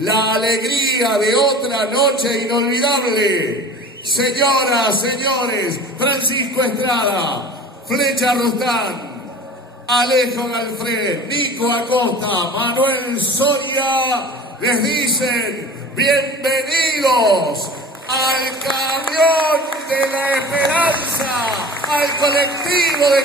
la alegría de otra noche inolvidable. Señoras, señores, Francisco Estrada, Flecha Rostán, Alejo Galfred, Nico Acosta, Manuel Soria, les dicen bienvenidos al camión de la esperanza, al colectivo de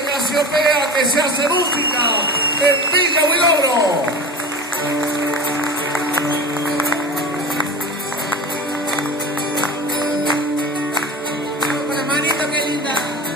Casiopea que se hace música en Villa Huidobro. Linda.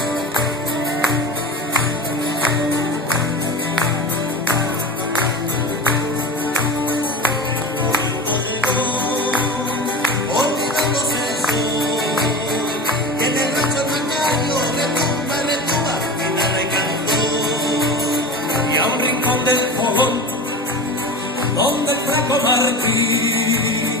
Donde el Martín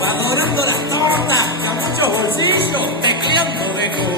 va adorando las tortas a muchos bolsillos tecleando dejó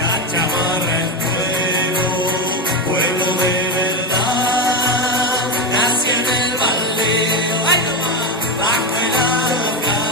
La chamarra es pueblo, pueblo de verdad. Nací en el baldeo, ay nomás, bajo el hogar.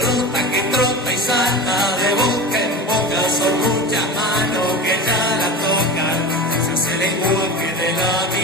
Trota que trota y salta de boca en boca, son muchas manos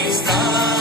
la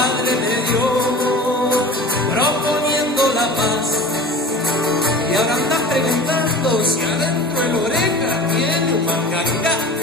el compadre de Dios proponiendo la paz. Y ahora andas preguntando si adentro el oreja tiene un manganga